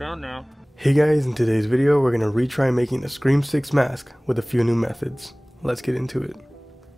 down now. Hey guys, in today's video we're going to retry making the Scream 6 mask with a few new methods. Let's get into it.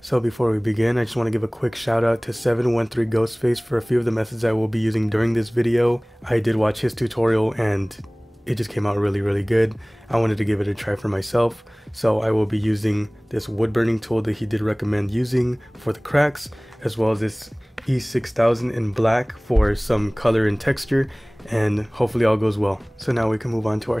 So before we begin, I just want to give a quick shout out to 713 Ghostface for a few of the methods I will be using during this video. I did watch his tutorial and it just came out really really good. I wanted to give it a try for myself. So I will be using this wood burning tool that he did recommend using for the cracks as well as this E6000 in black for some color and texture and hopefully all goes well. So now we can move on to our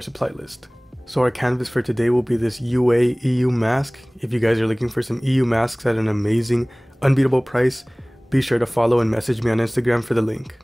supply list. So our canvas for today will be this UA EU mask. If you guys are looking for some EU masks at an amazing, unbeatable price, be sure to follow and message me on Instagram for the link.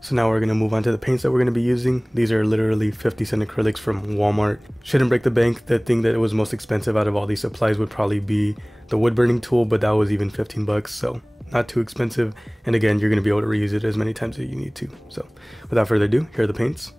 So now we're going to move on to the paints that we're going to be using. These are literally 50 cent acrylics from Walmart. Shouldn't break the bank. The thing that was most expensive out of all these supplies would probably be the wood burning tool, but that was even 15 bucks. So not too expensive. And again, you're going to be able to reuse it as many times as you need to. So without further ado, here are the paints.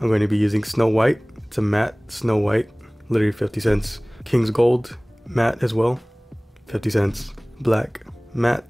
I'm going to be using Snow White. It's a matte Snow White, literally 50 cents. King's Gold, matte as well, 50 cents. Black, matte,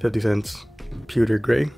50 cents. Pewter Gray,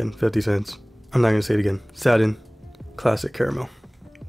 again, 50 cents. I'm not to say it again. Satin, Classic Caramel.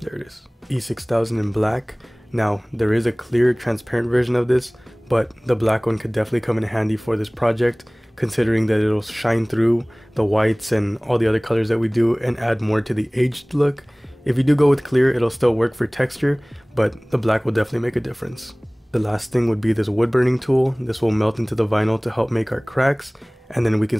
There it is. E6000 in black. Now, there is a clear, transparent version of this, but the black one could definitely come in handy for this project considering that it'll shine through the whites and all the other colors that we do and add more to the aged look. If you do go with clear, it'll still work for texture, but the black will definitely make a difference. The last thing would be this wood burning tool. This will melt into the vinyl to help make our cracks, and then we can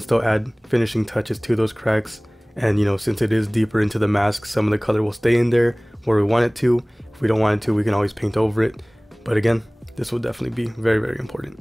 still add finishing touches to those cracks. And you know, since it is deeper into the mask, some of the color will stay in there where we want it to. If we don't want it to, we can always paint over it. But again, this will definitely be very, very important.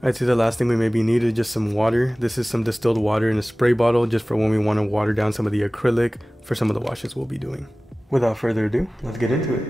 I'd say the last thing we maybe need is just some water. This is some distilled water in a spray bottle just for when we want to water down some of the acrylic for some of the washes we'll be doing. Without further ado, let's get into it.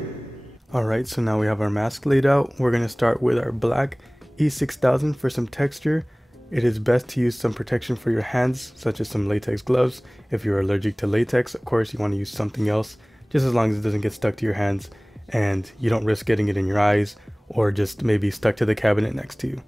Alright, so now we have our mask laid out. We're going to start with our black E6000 for some texture. It is best to use some protection for your hands, such as some latex gloves. If you're allergic to latex, of course you want to use something else, just as long as it doesn't get stuck to your hands and you don't risk getting it in your eyes or just maybe stuck to the cabinet next to you.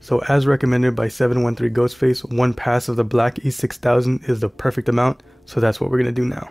So as recommended by 713 Ghostface, one pass of the black E6000 is the perfect amount, so that's what we're going to do now.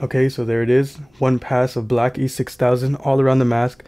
Okay, so there it is, one pass of black E6000 all around the mask.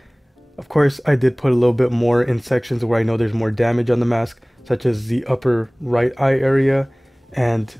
Of course, I did put a little bit more in sections where I know there's more damage on the mask, such as the upper right eye area and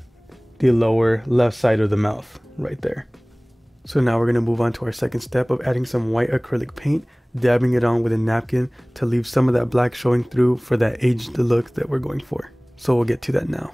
the lower left side of the mouth right there. So now we're going to move on to our second step of adding some white acrylic paint, dabbing it on with a napkin to leave some of that black showing through for that aged look that we're going for. So we'll get to that now.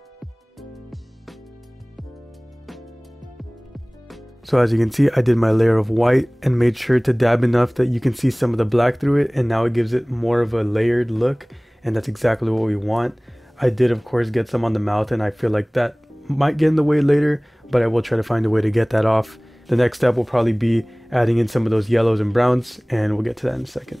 So as you can see, I did my layer of white and made sure to dab enough that you can see some of the black through it. And now it gives it more of a layered look. And that's exactly what we want. I did, of course, get some on the mouth and I feel like that might get in the way later, but I will try to find a way to get that off. The next step will probably be adding in some of those yellows and browns and we'll get to that in a second.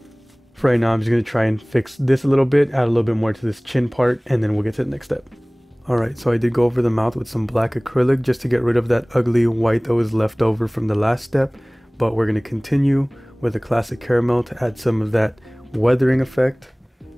For right now, I'm just going to try and fix this a little bit, add a little bit more to this chin part, and then we'll get to the next step. Alright, so I did go over the mouth with some black acrylic just to get rid of that ugly white that was left over from the last step. But we're going to continue with a classic caramel to add some of that weathering effect.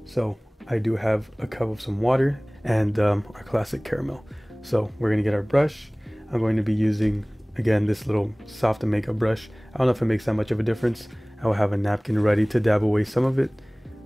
So I do have a cup of some water and um, our classic caramel. So we're going to get our brush. I'm going to be using, again, this little soft makeup brush. I don't know if it makes that much of a difference. I will have a napkin ready to dab away some of it.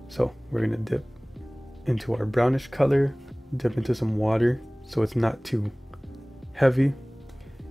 So we're going to dip into our brownish color dip into some water so it's not too heavy.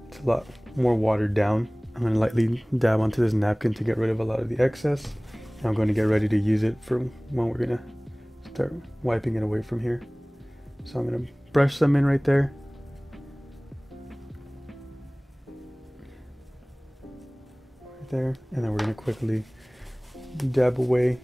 It's a lot more watered down. I'm to lightly dab onto this napkin to get rid of a lot of the excess. And I'm going to get ready to use it for when we're to start wiping it away from here. So I'm to brush some in right there. Right there. And then we're to quickly dab away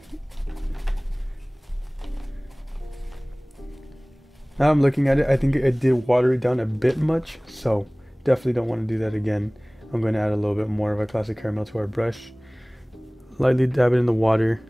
Now I'm looking at it, I think it did water it down a bit much, so definitely don't want to do that again. I'm going to add a little bit more of a classic caramel to our brush. Lightly dab it in the water.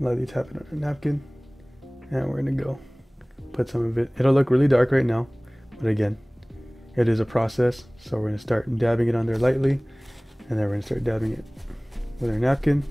lightly tap it on a napkin. And we're gonna go put some of it. It'll look really dark right now, but again, it is a process. So we're gonna start dabbing it on there lightly, and then we're gonna start dabbing it with our napkin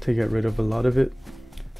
to get rid of a lot of it.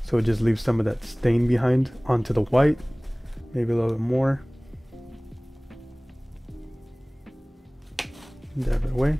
So it just leaves some of that stain behind onto the white, maybe a little bit more. Dab it away.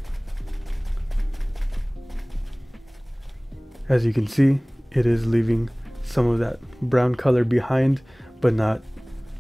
As you can see, it is leaving some of that brown color behind, but not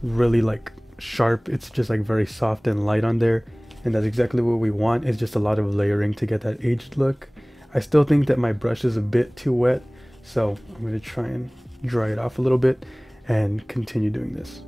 really like sharp. It's just like very soft and light on there. And that's exactly what we want. It's just a lot of layering to get that aged look. I still think that my brush is a bit too wet. So I'm going to try and dry it off a little bit and continue doing this.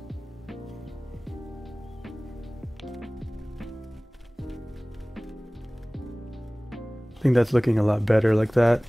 Think that's looking a lot better like that.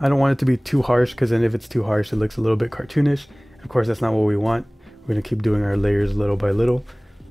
I don't want it to be too harsh because then if it's too harsh, it looks a little bit cartoonish. Of course, that's not what we want. We're gonna keep doing our layers little by little.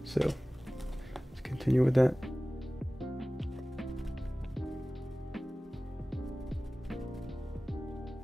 So let's continue with that.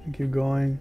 And keep going,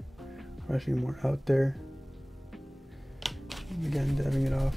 rushing more out there. Again, dabbing it off.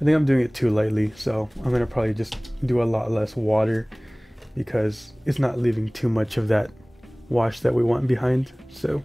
I think I'm doing it too lightly, so I'm gonna probably just do a lot less water because it's not leaving too much of that wash that we want behind. So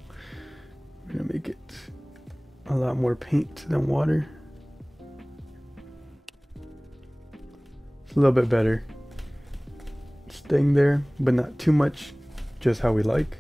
we're gonna make it a lot more paint than water. It's a little bit better. Staying there, but not too much, just how we like.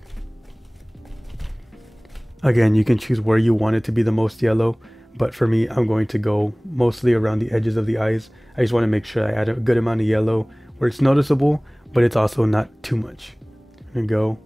Again, you can choose where you want it to be the most yellow but for me I'm going to go mostly around the edges of the eyes. I just want to make sure I add a good amount of yellow where it's noticeable but it's also not too much. I'm gonna go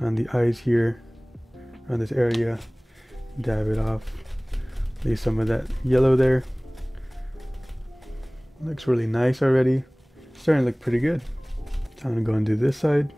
around the eyes here around this area dab it off leave some of that yellow there. Looks really nice already. Starting to look pretty good. I'm gonna go and do this side.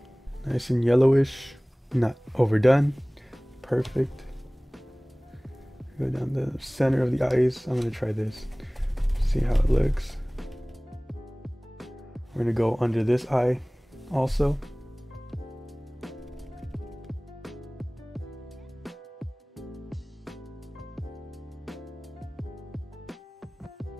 Nice and yellowish. Not overdone. Perfect Go down the center of the eyes. I'm gonna try this, see how it looks. We're gonna go under this eye also.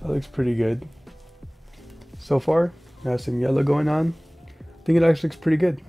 That looks pretty good. So far, got some yellow going on. I think it actually looks pretty good.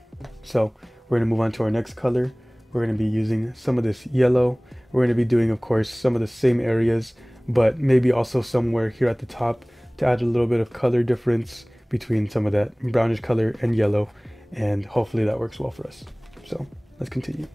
So we're to move on to our next color. We're going to be using some of this yellow. We're going to be doing, of course, some of the same areas, but maybe also somewhere here at the top to add a little bit of color difference between some of that brownish color and yellow. And hopefully that works well for us. So let's continue.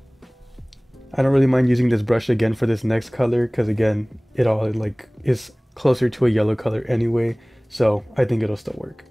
I don't really mind using this brush again for this next color because again, it all like is closer to a yellow color anyway. So I think it'll still work.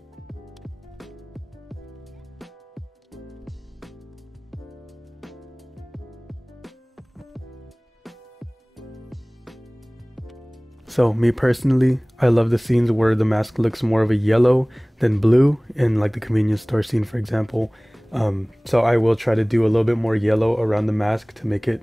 So me personally, I love the scenes where the mask looks more of a yellow than blue in like the convenience store scene, for example. Um, so I will try to do a little bit more yellow around the mask to make it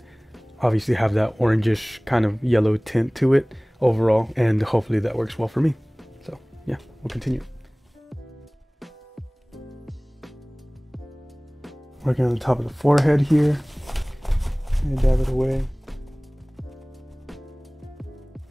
obviously have that orangish kind of yellow tint to it overall. And hopefully that works well for me. So yeah, we'll continue. Working on the top of the forehead here. And dab it away.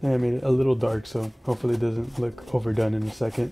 I made it a little dark, so hopefully it doesn't look overdone in a second.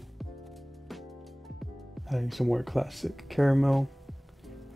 Adding some more classic caramel,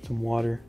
some water.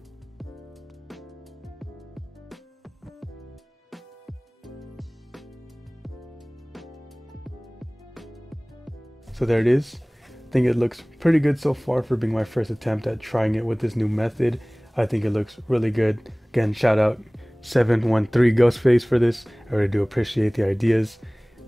So there it is. I think it looks pretty good so far for being my first attempt at trying it with this new method. I think it looks really good. Again, shout out 713 Ghostface for this. I really do appreciate the ideas.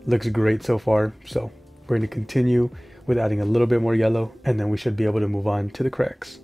Looks great so far. So we're going to continue with adding a little bit more yellow and then we should be able to move on to the cracks.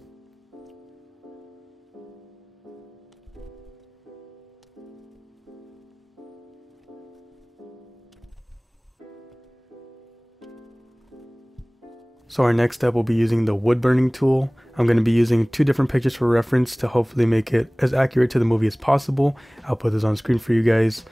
So our next step will be using the wood burning tool. I'm going to be using two different pictures for reference to hopefully make it as accurate to the movie as possible. I'll put this on screen for you guys.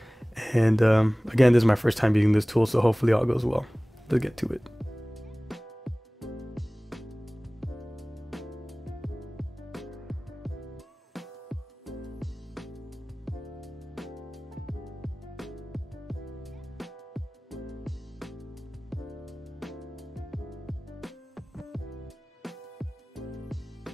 And um, again, this is my first time using this tool, so hopefully all goes well. Let's get to it.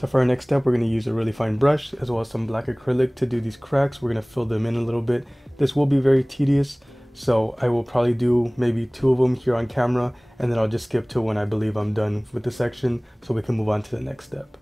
So for our next step, we're going to use a really fine brush as well as some black acrylic to do these cracks. We're going to fill them in a little bit. This will be very tedious, so I will probably do maybe two of them here on camera, and then I'll just skip to when I believe I'm done with the section so we can move on to the next step.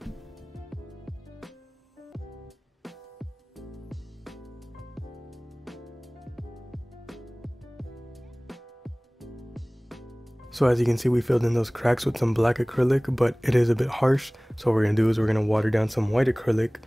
So as you can see, we filled in those cracks with some black acrylic, but it is a bit harsh. So what we're gonna do is we're gonna water down some white acrylic,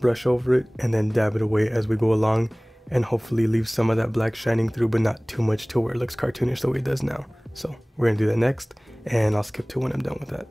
brush over it, and then dab it away as we go along, and hopefully leave some of that black shining through, but not too much to where it looks cartoonish the way it does now. So we're gonna do that next, and I'll skip to when I'm done with that.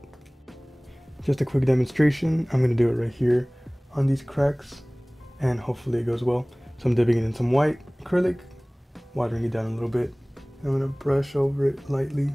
Just a quick demonstration, I'm gonna do it right here on these cracks, and hopefully it goes well. So I'm dipping it in some white acrylic, watering it down a little bit. I'm gonna brush over it lightly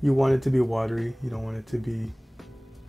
you want it to be watery. You don't want it to be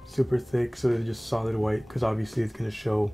super thick so it's just solid white because obviously it's going to show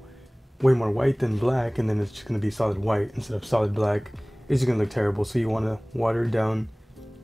way more white than black and then it's just going to be solid white instead of solid black. It's just going to look terrible. So you want to water it down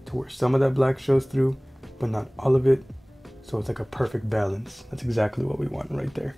to where some of that black shows through but not all of it. So it's like a perfect balance. That's exactly what we want right there.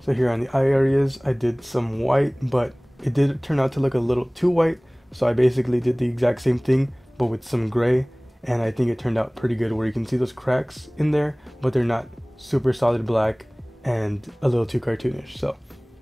So here on the eye areas I did some white but it did turn out to look a little too white. So I basically did the exact same thing but with some gray and I think it turned out pretty good where you can see those cracks in there but they're not super solid black and a little too cartoonish so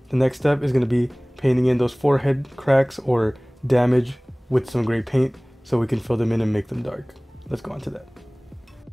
the next step is going to be painting in those forehead cracks or damage with some gray paint so we can fill them in and make them dark let's go on to that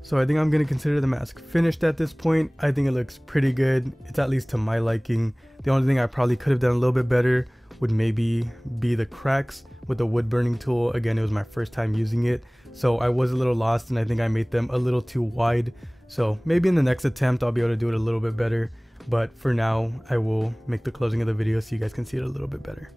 so I think I'm going to consider the mask finished at this point. I think it looks pretty good. It's at least to my liking. The only thing I probably could have done a little bit better would maybe be the cracks with the wood burning tool. Again, it was my first time using it. So I was a little lost and I think I made them a little too wide. So maybe in the next attempt, I'll be able to do it a little bit better. But for now, I will make the closing of the video so you guys can see it a little bit better.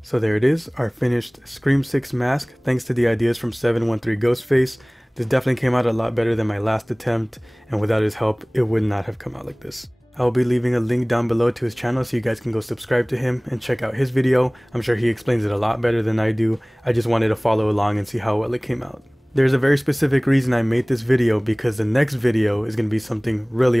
So there it is, our finished Scream 6 mask, thanks to the ideas from 713 Ghostface. This definitely came out a lot better than my last attempt, and without his help, it would not have come out like this. I will be leaving a link down below to his channel so you guys can go subscribe to him and check out his video. I'm sure he explains it a lot better than I do. I just wanted to follow along and see how well it came out. There's a very specific reason I made this video because the next video is going to be something really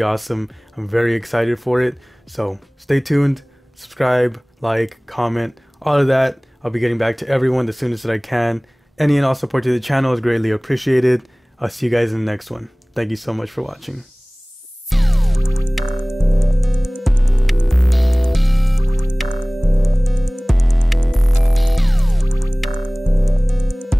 awesome. I'm very excited for it. So stay tuned, subscribe, like, comment, all of that. I'll be getting back to everyone the soonest that I can. Any and all support to the channel is greatly appreciated. I'll see you guys in the next one. Thank you so much for watching.